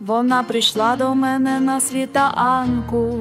Вона прийшла до мене на світанку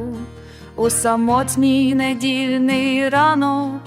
у самотній недільний ранок.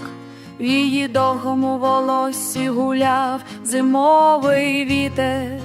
В її довгому волоссі гуляв зимовий вітер.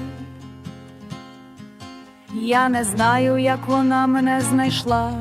Я не знаю, як вона мене знайшла,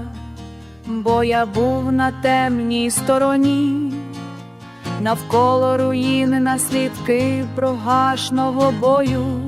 бо я був на темній стороні, навколо руїни наслідки прогашного бою.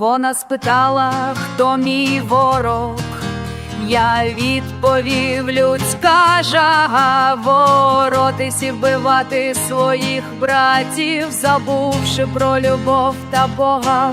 Вона спитала, хто мій ворог. Я відповів людська жага воротись вбивати своїх братів, забувши про любов та Бога.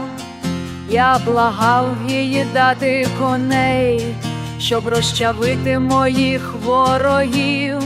Я благав її дати коней, щоб розчавити моїх ворогів.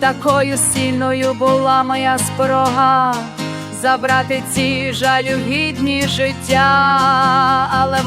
Такою сильною була моя спорога забрати ці жалюгідні життя,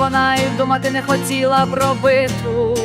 вона й думати не хотіла про битву,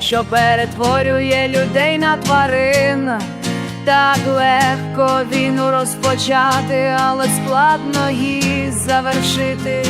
що перетворює людей на тварин. Так легко війну розпочати, але складно її завершити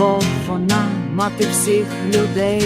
бо вона мати всіх людей,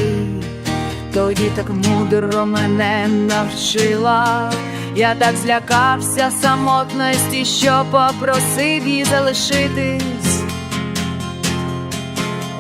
тоді так мудро мене навчила. Я так злякався самотності, що попросив її залишитись.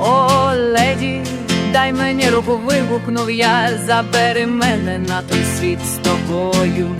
О, леді, дай мені руку, вигукнув я, забери мене на той світ з тобою.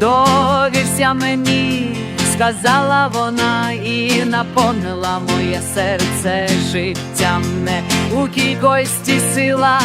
Довірся мені, сказала вона, і наповнила моє серце життям не у кількості сила.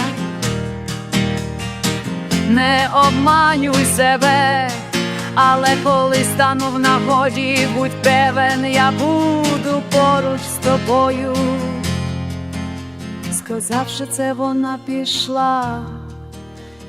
Не обманюй себе, але коли стану в нагоді, будь певен, я буду поруч з тобою. Сказавши це, вона пішла.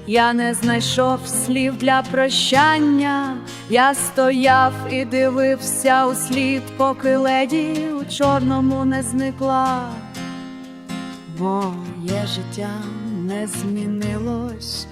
Я не знайшов слів для прощання, я стояв і дивився у слід, поки леді у чорному не зникла, моє життя не змінилось,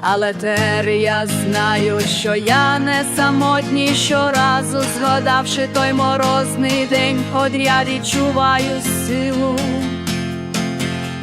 але тепер я знаю, що я не самотній щоразу, згадавши той морозний день, хоч я відчуваю силу.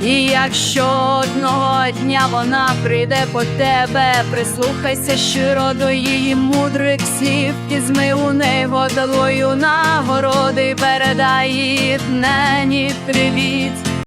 І якщо одного дня вона прийде по тебе, прислухайся щиро до її мудрих слів, візьми у неї водолою нагороди, передай їй нені привіт.